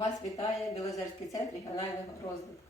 Вас вітає Білозерський центр регіонального розвитку,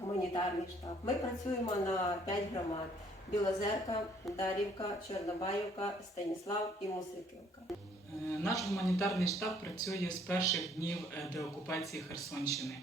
гуманітарний штаб. Ми працюємо на 5 громад: Білозерка, Дарівка, Чорнобаївка, Станіслав і Мусиківка. Е, Наш гуманітарний штаб працює з перших днів е, деокупації Херсонщини.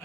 Е,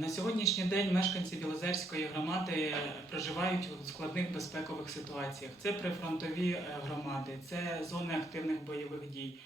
На сьогоднішній день мешканці Білозерської громади проживають у складних безпекових ситуаціях. Це прифронтові громади, це зони активних бойових дій.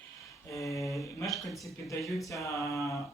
Е, Мешканці піддаються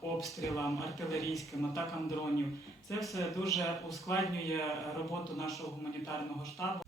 обстрілам, артилерійським, атакам дронів. Це все дуже ускладнює роботу нашого гуманітарного штабу.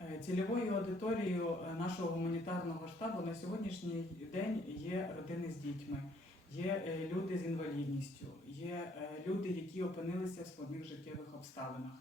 Е, Цільовою аудиторією нашого гуманітарного штабу на сьогоднішній день є родини з дітьми, є е, люди з інвалідністю, є люди, які опинилися в складних життєвих обставинах.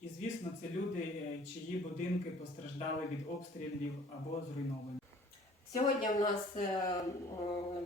І звісно, це люди, чиї будинки постраждали від обстрілів або зруйновані. Сьогодні в нас е,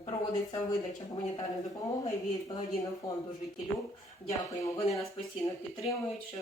проводиться видача гуманітарної допомоги від благодійного фонду Життєлюб. Дякуємо. Вони нас постійно підтримують.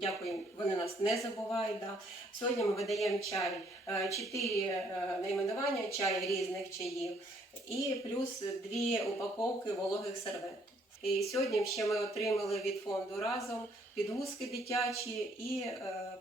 Дякуємо, вони нас не забувають. Да. Сьогодні ми видаємо чай, е, чотири е, найменування чай різних чаїв, і плюс дві упаковки вологих серветок. І сьогодні ще ми отримали від фонду разом підгузки дитячі і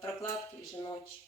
прокладки жіночі.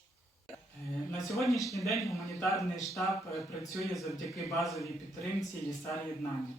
Е, На сьогоднішній день гуманітарний штаб е, працює завдяки базовій підтримці ліса єднання.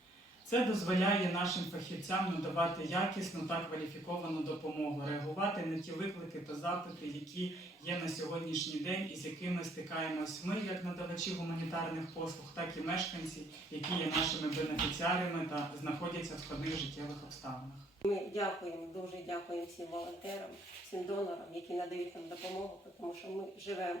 Це дозволяє нашим фахівцям надавати якісну та кваліфіковану допомогу, реагувати на ті виклики та запити, які є на сьогоднішній день і з якими стикаємось ми, як надавачі гуманітарних послуг, так і мешканці, які є нашими бенефіціарами та знаходяться в складних життєвих обставинах. Ми дякуємо, дуже дякуємо всім волонтерам, всім донорам, які надають нам допомогу, тому що ми живемо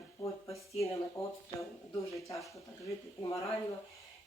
під постійними обстрілами. Дуже тяжко так жити і морально,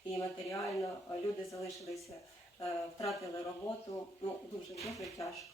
і матеріально. Люди залишилися, е, втратили роботу. Ну дуже дуже тяжко.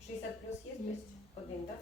60 плюс є хтось? Один, так?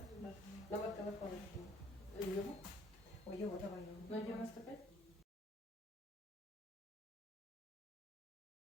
Номер телефону. Ой, його, давай його. 095?